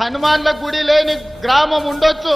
హనుమాన్ల గుడి లేని గ్రామం ఉండొచ్చు.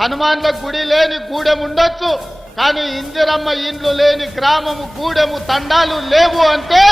హనుమాన్ల గుడి లేని గూడెం ఉండొచ్చు. కానీ ఇందిరమ్మ ఇండ్లు లేని గ్రామము గూడెము తండాలు లేవు అంటే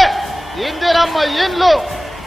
ఇందిరమ్మ ఇండ్లు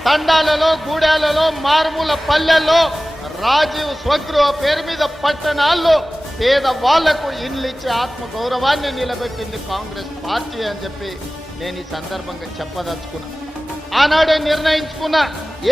తండాలలో గూడాలలో మారుమూల పల్లెల్లో రాజీవ్ స్వగృహ పేరు మీద పట్టణాల్లో పేద వాళ్ళకు ఇండ్లు ఇచ్చే ఆత్మగౌరవాన్ని నిలబెట్టింది కాంగ్రెస్ పార్టీ అని చెప్పి నేను ఈ సందర్భంగా చెప్పదలుచుకున్నా. ఆనాడే నిర్ణయించుకున్నా.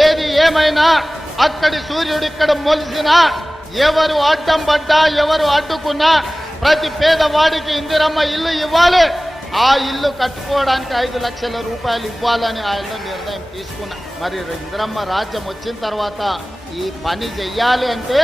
ఏది ఏమైనా అక్కడి సూర్యుడు ఇక్కడ మొలిసినా ఎవరు అడ్డం పడ్డా ఎవరు అడ్డుకున్నా ప్రతి పేదవాడికి ఇందిరమ్మ ఇల్లు ఇవ్వాలి. ఆ ఇల్లు కట్టుకోవడానికి ఐదు లక్షల రూపాయలు ఇవ్వాలని ఆయన నిర్ణయం తీసుకున్నా. మరి ఇందిరమ్మ రాజ్యం వచ్చిన తర్వాత ఈ పని చెయ్యాలి అంటే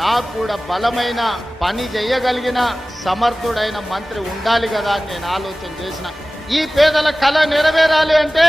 నాకు కూడా బలమైన పని చెయ్యగలిగిన సమర్థుడైన మంత్రి ఉండాలి కదా అని నేను ఆలోచన చేసిన. ఈ పేదల కళ నెరవేరాలి అంటే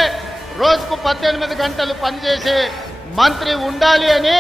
రోజుకు పద్దెనిమిది గంటలు పనిచేసే మంత్రి ఉండాలి అని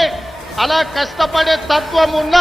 అలా కష్టపడే తత్వం ఉన్న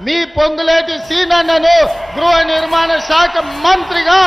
మీ పొంగులేటి సీనన్నను గృహ నిర్మాణ శాఖ మంత్రిగా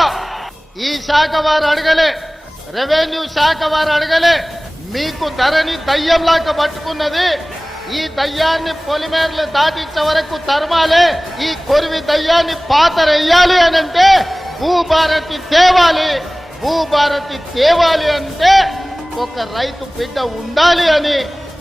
ఈ శాఖ వారు అడగలే రెవెన్యూ శాఖ వారు అడగలే మీకు ధరని దయ్యంలాగా పట్టుకున్నది ఈ దయ్యాన్ని పొలిమేరలు దాటించే వరకు తరమాలే ఈ కొరివి దయ్యాన్ని పాతరేయాలి అని అంటే భూభారతి తేవాలి భూభారతి తేవాలి అంటే ఒక రైతు బిడ్డ ఉండాలి అని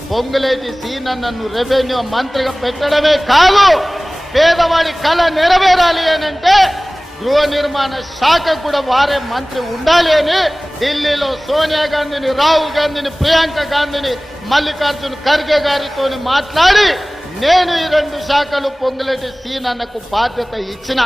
పొంగులేటి సీనన్నను రెవెన్యూ మంత్రిగా పెట్టడమే కాదు పేదవాడి కళ నెరవేరాలి అని అంటే గృహ నిర్మాణ శాఖ కూడా వారే మంత్రి ఉండాలి అని ఢిల్లీలో సోనియా గాంధీని రాహుల్ గాంధీని ప్రియాంక గాంధీని మల్లికార్జున ఖర్గే గారితో మాట్లాడి నేను ఈ రెండు శాఖలు పొంగులేటి సీనన్నకు బాధ్యత ఇచ్చిన.